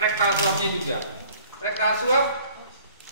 rektal swabnya juga. Rektal swab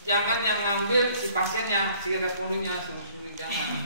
jangan yang ngambil si pasien yang si respondennya jangan.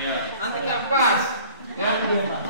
Iya. Nanti nggak pas. Iya, iya.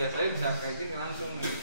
biasanya bisa kaitin langsung nih.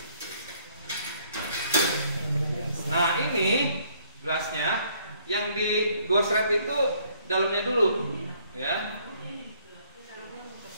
Nah ini gelasnya yang di gosret itu dalamnya dulu, ya.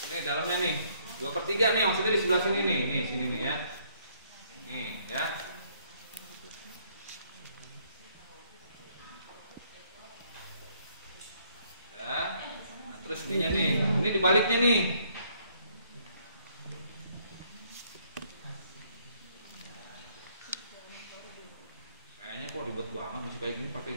Ini dalamnya nih, dua per tiga nih maksudnya di sebelah sini nih.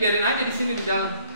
biarin aja di sini di dalam.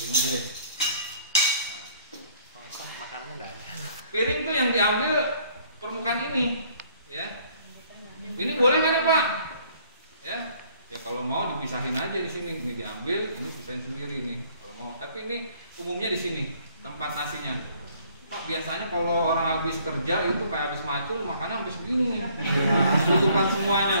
Carolina.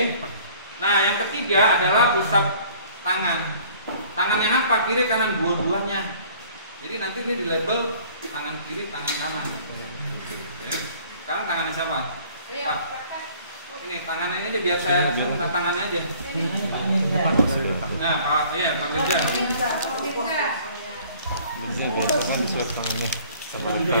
Tangannya. Sama rektal.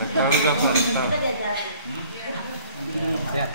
Rektal itu apa? Rektal. Ya.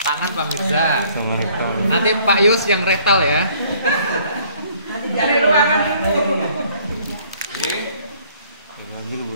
Tangan Pak Mirza. sama rektal. Nanti Pak Yus yang rektal ya.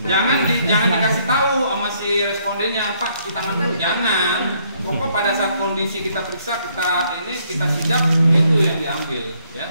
jangan di, jangan dikasih tahu sama si respondennya. Pak di tangan dulu. Jangan. Pokok pada saat kondisi kita periksa kita ini kita sidak itu yang diambil ya.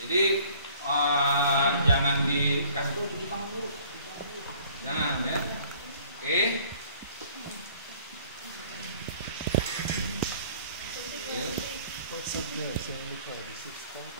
Jadi eh, jangan dikasih tahu di tangan dulu jangan ya oke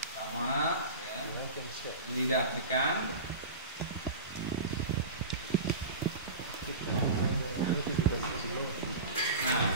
sama ya didahkan Nah,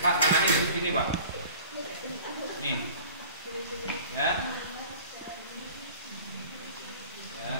Pak, tangannya di sini, Pak. Nih. Ya. Ya.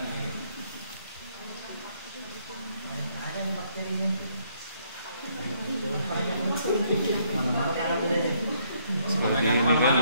sekali di ini kan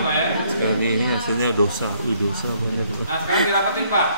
sekali di ini hasilnya dosa dosa banyak Nah, sekarang dirapetin, Pak.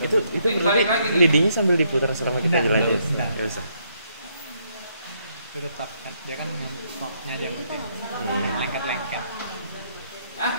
itu itu berarti lidinya sambil diputar sama kita jalan ya Nggak usah. Tetap kan dia kan stopnya aja penting. Lengket-lengket. Hah?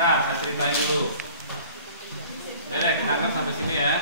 Nah, saya ceritain dulu. Ya deh, kita anggap sampai sini ya.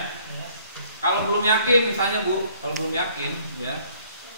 Kalau belum yakin, misalnya Bu, kalau belum yakin, ya,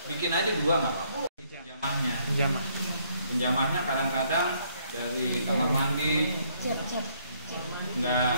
bikin aja dua nggak apa-apa. Pinjamannya, kadang-kadang dari kamar mandi, nggak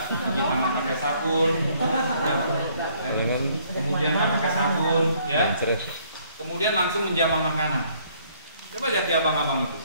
pakai sabun, kan kemudian nggak pakai sabun, ya, mencret kemudian langsung menjamah makanan. Coba lihat ya abang-abang itu.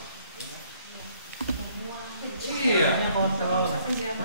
Iya.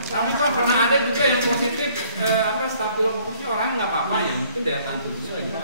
Tapi kok pernah ada juga yang positif eh, apa staphylococcusnya orang nggak apa-apa ya? Itu daya tahan tubuh mereka.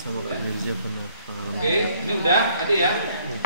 sama Kak Mirza pernah pengalaman Oke, ini udah tadi ya.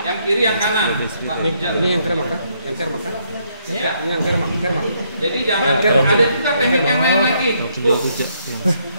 Yang kiri yang kanan. Sudah? Ini yang terima Yang terima Ya, yang terima Jadi jangan ada juga teknik yang lain lagi.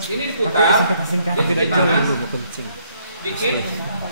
Ini diputar, ini di kita tangan, dikit.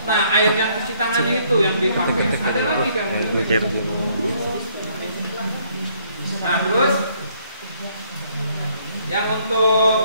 Nah, air yang cuci tangan itu yang dipakai. Ada lagi kan? Nah, terus yang untuk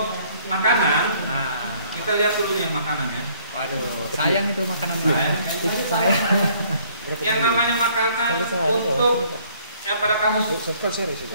makanan, nah, kita lihat dulu yang makanan ya. Waduh, saya. Yang namanya makanan untuk yang pada kasus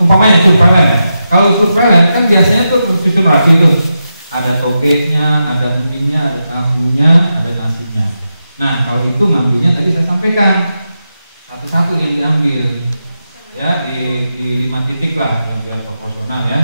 umpamanya surveillance ya. Kalau surveillance kan biasanya tuh lagi tuh ada togenya, ada mie-nya, ada tahunya, ada nasinya. Nah kalau itu ngambilnya tadi saya sampaikan satu-satu yang diambil ya di di lima titik lah yang biar proporsional ya.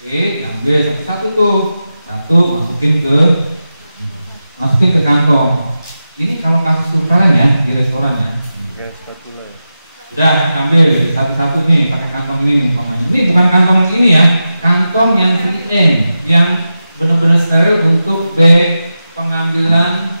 Oke, ambil satu tuh satu masukin ke masukin ke kantong. Ini kalau kasus surveillance ya di restoran ya. kayak spatula ya Udah ambil satu-satu nih pakai kantong ini umpamanya. Ini bukan kantong ini ya, kantong yang 3M yang benar-benar steril untuk B pengambilan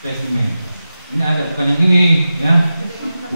spesimen. Ini ada bukan yang ini, ya,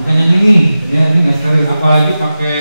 bukan yang ini, ya ini nggak steril. Apalagi pakai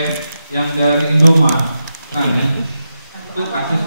yang dari Indomaret, nah, ya. itu kasus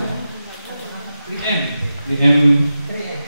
3M, 3M,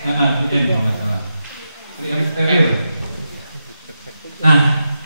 ah, 3M kalau nggak salah, 3M steril. Nah,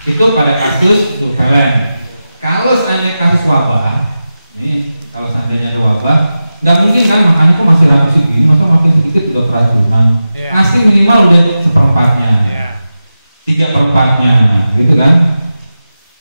itu pada kasus surveillance. Kalau seandainya kasus wabah, ini kalau seandainya ada wabah, nggak mungkin kan makannya kok masih rapi segini, masa makin sedikit udah keracunan. Iya. Pasti minimal udah seperempatnya, Iya. tiga perempatnya, gitu kan?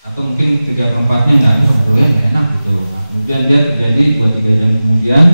Atau mungkin tiga perempatnya nggak ada, nggak enak gitu. Nah, kemudian dia terjadi dua tiga jam kemudian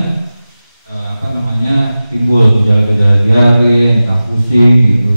eh, apa namanya timbul gejala-gejala diare, tak pusing gitu.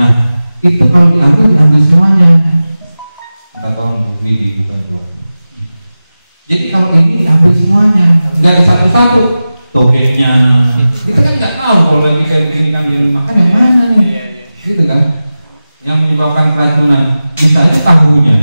Nah itu kalau diambil diambil semuanya. Tolong bukti dibuka dulu. Jadi kalau ini diambil semuanya, nggak ada satu-satu. Togenya, kita kan nggak tahu kalau lagi kayak begini ambil makan yang mana nih, Iya, iya. gitu kan? Yang menyebabkan keracunan, bisa aja tahunya,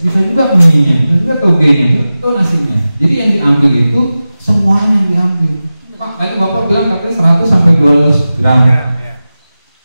bisa juga bunyinya, bisa juga togenya, itu nasinya. Jadi yang diambil itu semuanya yang diambil. Pak, tadi bapak bilang katanya 100 sampai 200 gram. Iya.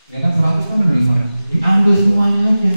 Ya kan 100 kan Diambil semuanya aja.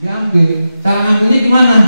Diambil. Cara ngambilnya gimana?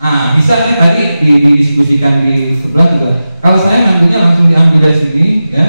Ah, bisa nih tadi di- didiskusikan di sebelah juga. Kalau saya ngambilnya langsung diambil dari sini, ya,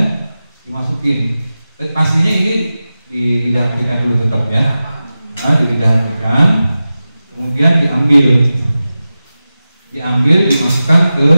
dimasukin. Pastinya ini di dulu tetap ya. Nah, di kemudian diambil, diambil, dimasukkan ke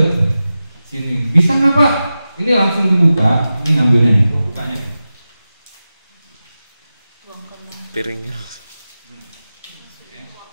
sini. Bisa nggak pak? Ini langsung dibuka, ini ngambilnya. Bukanya. Piringnya.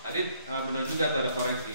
Tadi uh, benar juga tuh ada koreksi.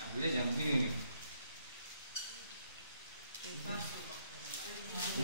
Nah, ini yang ini nih.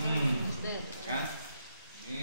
Hmm, kan? Ini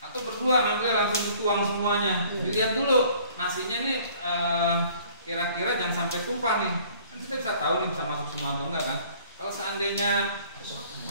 atau berdua ngambil langsung dituang semuanya. Dilihat dulu nasinya nih eh, kira-kira jangan sampai tumpah nih. Kan Kita bisa tahu nih bisa masuk semua atau enggak kan? Kalau seandainya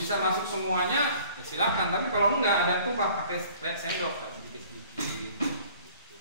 bisa masuk semuanya, ya silakan. Tapi kalau enggak ada yang tumpah pakai kayak sendok sedikit-sedikit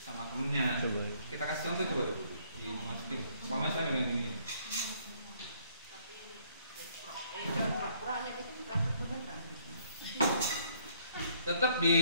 sama temennya. coba Kita kasih contoh coba dimasukin. Sama sama dengan ini. Tetap di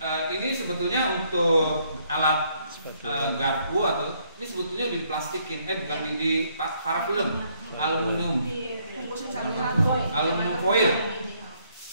eh, ini sebetulnya untuk alat sepatu eh, garpu atau ini sebetulnya lebih plastikin, eh bukan di, di pa- parafilm, aluminium, aluminium foil,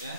ya,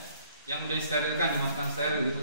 yang udah disterilkan, dimasukkan steril gitu.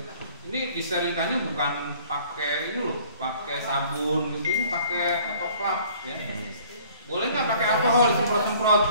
Ini disterilkannya bukan pakai ini loh, pakai sabun gitu, pakai apa plat, ya. Boleh nggak pakai alkohol semprot-semprot?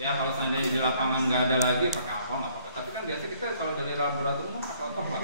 Ya kalau seandainya di lapangan nggak ada lagi pakai alkohol nggak apa-apa. Tapi kan biasa kita kalau dari laboratorium pakai alkohol,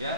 ya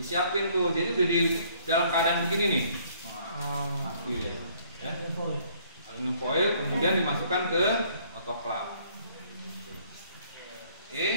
disiapin tuh. Jadi udah di dalam keadaan begini nih. Wah, gitu ya. Ya. Aluminium foil kemudian dimasukkan ke otoklav. Oke.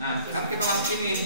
Nah, sekarang kita masukin nih.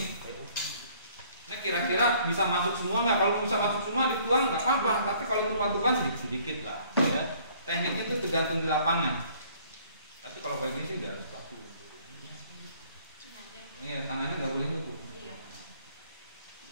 Nah, kira-kira bisa masuk semua nggak? Kalau bisa masuk semua dituang nggak apa-apa. Tapi kalau tumpah-tumpahan sedikit-sedikit lah. Ya. Tekniknya itu tergantung di lapangan. Tapi kalau kayak gini sih nggak ada baku. Ini ya, tangannya nggak boleh nyentuh.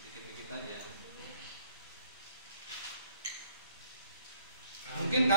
Dikit-dikit aja.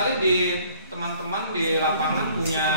Di teman-teman di lapangan punya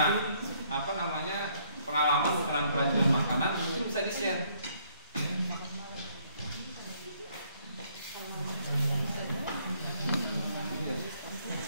apa namanya pengalaman tentang pelajaran makanan mungkin bisa di share.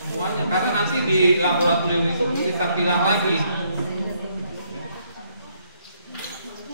Semuanya karena nanti di laboratorium itu bisa pilah lagi.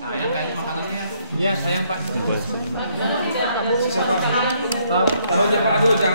Saya kayak makanannya. Iya, saya pas. coba Taruh aja Pak, taruh aja.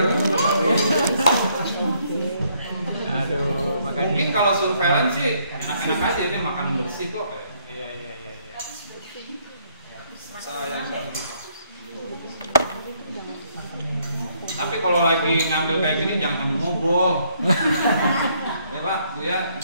Mungkin kalau surveillance enak-enak aja ini makan musik kok. Tapi kalau lagi ngambil kayak gini jangan ngobrol. Ya Pak, Bu ya.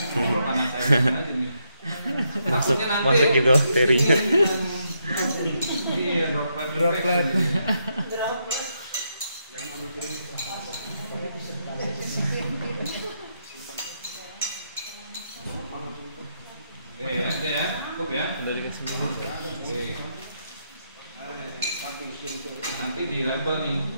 Takutnya nanti Masa gitu terinya.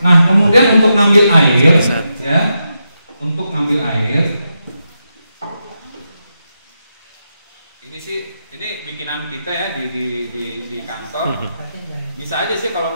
Nah, kemudian untuk ngambil air, ya, untuk ngambil air, ini sih, ini bikinan kita ya di di, di, di kantor. Hmm. Bisa aja sih kalau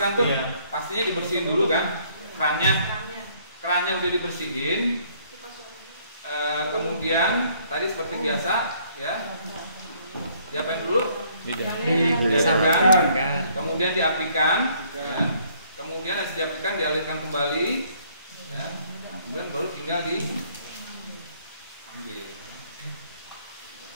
kan tuh? Iya. Pastinya dibersihin dulu kan kerannya. Kerannya udah dibersihin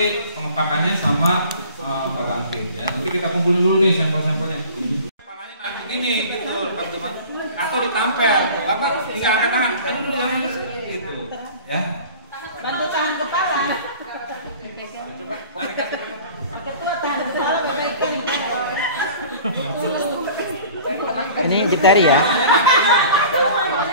nanti pengempakannya sama uh, barang beda. Jadi kita kumpul dulu nih sampel-sampelnya. Makanya nah gini gitu. Atau ditampel, apa tinggal angkat tangan dulu yang gitu. Ya. Bantu tahan kepala. Ini difteri ya.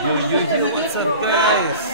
Yo yo yo, what's up guys?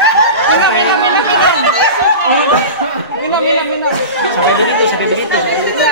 minum minum minum minum. Minum minum minum. Sampai begitu sampai begitu.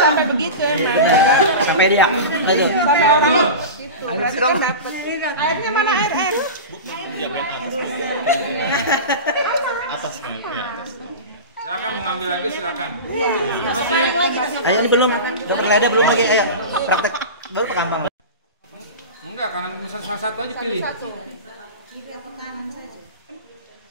Sampai begitu emang. Iya, sampai dia. Sampai orang itu berarti kan dapet. Airnya mana air air? Atas. Atas. Ayo ini belum, dokter Leda belum lagi, ayo praktek. Baru pekambang.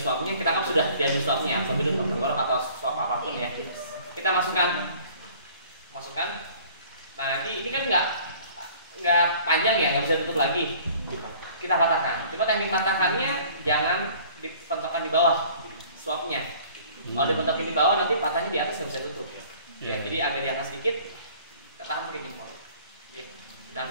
Ярослав, мне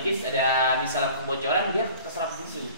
tipis ada misalnya kebocoran dia terserap di sini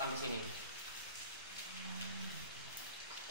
sampai sini.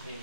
Ini.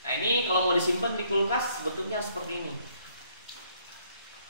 nah ini kalau mau disimpan di kulkas bentuknya seperti ini.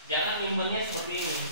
Jangan nyimpannya seperti ini.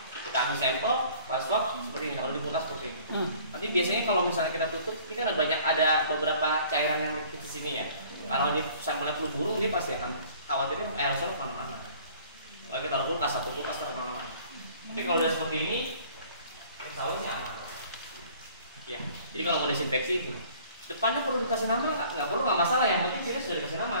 anaknya perlu dikasih nama nggak? Nggak perlu lah masalah yang penting sini sudah dikasih nama.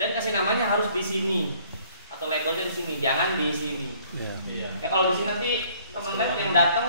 Dan kasih namanya harus di sini atau legalnya di sini, jangan di sini. Yeah. Ya, kalau di sini nanti teman-teman yang datang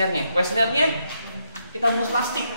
Westernnya. Westernnya kita buat plastik.